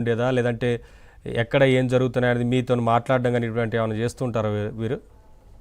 ఉండేదా లేదంటే ఎక్కడ ఏం జరుగుతున్నాయి అనేది మీతో మాట్లాడడం కానీ ఇటువంటి ఏమైనా చేస్తుంటారా వీరు?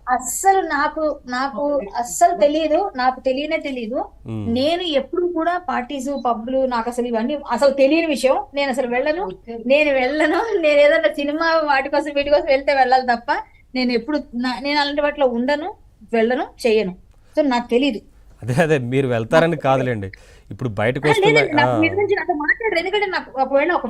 అస్సలు నాకు నాకు అస్సలు తెలియదు నాకు తెలియనే తెలియదు. నేను ఎప్పుడు కూడా పార్టీస్ పబ్లు నాకు అసలు ఇవన్నీ అసలు తెలియని విషయం. నేను అసలు వెళ్ళను. నేను వెళ్ళను. నేను ఏదైనా సినిమా వాటి కోసం వీటి కోసం వెళ్తే వెళ్ళాలి తప్ప నేను ఎప్పుడు నా- నేను అలాంటి వాటిలో ఉండను వెళ్ళను చేయను. సో నాకు తెలియదు అదే అదే మీరు వెళ్తారని కాదులేండి. ఇప్పుడు బయటకు మాట్లాడరు. ఎందుకంటే నాకు ఒకవేళ ఒక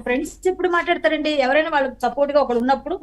ఫ్రెండ్స్ ఎప్పుడు మాట్లాడతారండి? ఎవరైనా వాళ్ళు సపోర్ట్గా ఒకడు ఉన్నప్పుడు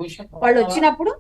వాళ్ళు వచ్చినప్పుడు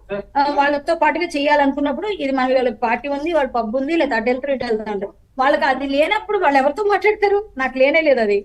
వాళ్ళతో పాటుగా చేయాలనుకున్నప్పుడు ఇది మన వాళ్ళకి పార్టీ ఉంది వాళ్ళ పబ్ ఉంది లేదా అడ్డు వెళ్తారు ఇటు వెళ్తారు. వాళ్ళకి అది లేనప్పుడు వాళ్ళు ఎవరితో మాట్లాడతారు? నాకు లేనే లేదు అది.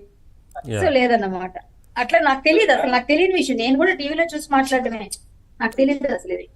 సో లేదన్నమాట. అట్లా నాకు తెలియదు అసలు. నాకు తెలియని విషయం. నేను కూడా టీవీలో చూసి మాట్లాడటమే. నాకు తెలియదు అసలు ఇది.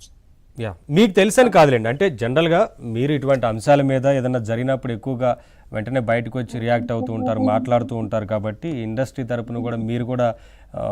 యా. మీకు తెలుసని కాదులేండి. అంటే జనరల్గా మీరు ఇటువంటి అంశాల మీద ఏదైనా జరిగినప్పుడు ఎక్కువగా వెంటనే బయటకు వచ్చి రియాక్ట్ అవుతూ ఉంటారు మాట్లాడుతూ ఉంటారు కాబట్టి ఇండస్ట్రీ తరపున కూడా మీరు కూడా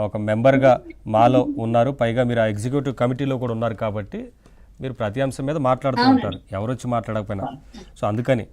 ఒక మెంబర్గా మాలో ఉన్నారు. పైగా మీరు ఆ ఎగ్జిక్యూటివ్ కమిటీలో కూడా ఉన్నారు కాబట్టి మీరు ప్రతి అంశం మీద మాట్లాడుతూ ఉంటారు. ఎవరు వచ్చి మాట్లాడకపోయినా. సో అందుకని.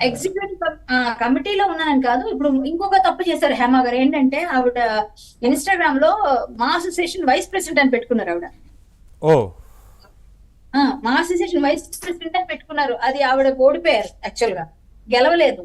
ఎగ్జిక్యూటివ్ కమిటీలో ఉన్నానని కాదు. ఇప్పుడు ఇంకొక తప్పు చేశారు హేమ గారు. ఏంటంటే ఆవిడ ఇన్స్టాగ్రామ్లో మా అసోసియేషన్ వైస్ ప్రెసిడెంట్ అని పెట్టుకున్నారు ఆవిడ. ఓ. మా అసోసియేషన్ వైస్ ప్రెసిడెంట్ పెట్టుకున్నారు. అది ఆవిడ ఓడిపోయారు యాక్చువల్గా. గెలవలేదు.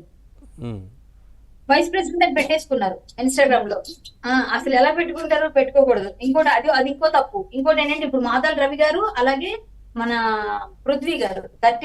వైస్ ప్రెసిడెంట్ అని పెట్టేసుకున్నారు ఇన్స్టాగ్రామ్లో ఆ, అసలు ఎలా పెట్టుకుంటారో పెట్టుకోకూడదు. ఇంకోటి అది అది ఇంకో తప్పు. ఇంకోటి ఏంటంటే ఇప్పుడు మాదాల్ రవి గారు అలాగే మన పృథ్వీ గారు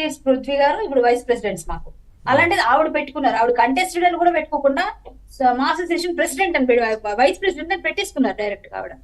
ఈస్ పృథ్వీ గారు ఇప్పుడు వైస్ ప్రెసిడెంట్స్ మాకు. అలాంటిది ఆవిడ పెట్టుకున్నారు. ఆవిడ కంటెస్టెడ్ అని కూడా పెట్టుకోకుండా మా అసోసియేషన్ ప్రెసిడెంట్ అని వైస్ ప్రెసిడెంట్ అని పెట్టేసుకున్నారు డైరెక్ట్గా ఆవిడ.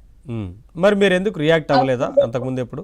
మరి మీరు ఎందుకు రియాక్ట్ అవ్వలేదా? అంతకుముందు ఎప్పుడు?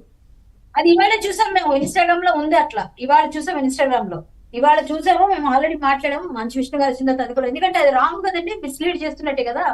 అది ఇవాళ చూసాం మేము ఇన్స్టాగ్రామ్లో ఉంది అట్లా. ఇవాళ చూసాం ఇన్స్టాగ్రామ్లో. ఇవాళ చూసాము మేము ఆల్రెడీ మాట్లాడాము మంచి విష్ణు గారు తర్వాత అది కూడా. ఎందుకంటే అది రాంగ్ కదండి మిస్లీడ్ చేస్తున్నట్టే కదా.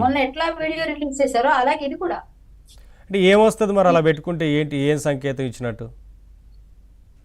మొన్న ఎట్లా వీడియో రిలీజ్ చేశారో అలాగే ఇది కూడా. అంటే ఏమొస్తుంది మరి అలా పెట్టుకుంటే ఏంటి ఏం సంకేతం ఇచ్చినట్టు?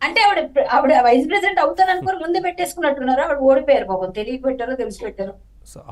అంటే ఆవిడ ఆవిడ వైస్ ప్రెసిడెంట్ అవుతాను అనుకోని ముందే పెట్టేసుకున్నట్టున్నారు. ఆవిడ ఓడిపోయారు పాపం. తెలియక పెట్టారో తెలిసి పెట్టారు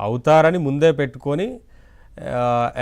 అవుతారని ముందే పెట్టుకొని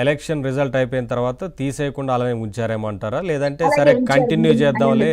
ఎలక్షన్ రిజల్ట్ అయిపోయిన తర్వాత తీసేయకుండా అలానే ఉంచారేమో అంటారా? లేదంటే సరే కంటిన్యూ చేద్దాంలే.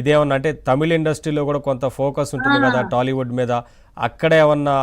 ఇదేమన్నా అంటే తమిళ ఇండస్ట్రీలో కూడా కొంత ఫోకస్ ఉంటుంది కదా టాలీవుడ్ మీద. అక్కడ ఏమన్నా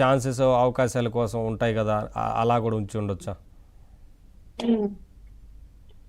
ఛాన్సెస్ అవకాశాల కోసం ఉంటాయి కదా అలా కూడా ఉంచి ఉండొచ్చా.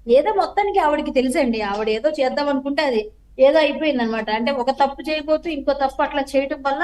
ఏదో మొత్తానికి ఆవిడకి తెలుసండి. ఆవిడ ఏదో చేద్దాం అనుకుంటే అది ఏదో అయిపోయింది అనమాట అంటే ఒక తప్పు చేయబోతూ ఇంకో తప్పు అట్లా చేయటం వల్ల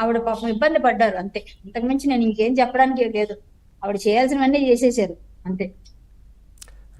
ఆవిడ పాపం ఇబ్బంది పడ్డారు అంతే. అంతకుమించి నేను ఇంకేం చెప్పడానికి లేదు. ఆవిడ చేయాల్సినవన్నీ చేసేసారు అంతే.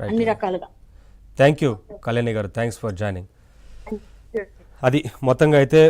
అన్ని రకాలుగా. థ్యాంక్ యూ కళ్యాణి గారు. థ్యాంక్స్ ఫర్ జాయినింగ్ అది మొత్తంగా అయితే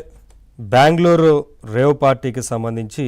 బెంగళూరు రేవ్ పార్టీకి సంబంధించి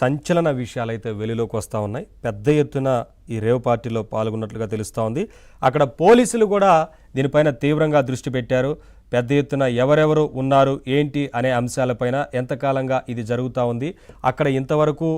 సంచలన విషయాలు అయితే వెలుగులోకి వస్తూ ఉన్నాయి. పెద్ద ఎత్తున ఈ రేవ్ పార్టీలో పాల్గొన్నట్లుగా తెలుస్తూ ఉంది. అక్కడ పోలీసులు కూడా దీనిపైన తీవ్రంగా దృష్టి పెట్టారు. పెద్ద ఎత్తున ఎవరెవరు ఉన్నారు ఏంటి అనే అంశాలపైన ఎంతకాలంగా ఇది జరుగుతూ ఉంది అక్కడ ఇంతవరకు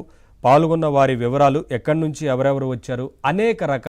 పాల్గొన్న వారి వివరాలు ఎక్కడి నుంచి ఎవరెవరు వచ్చారు అనేక రకాల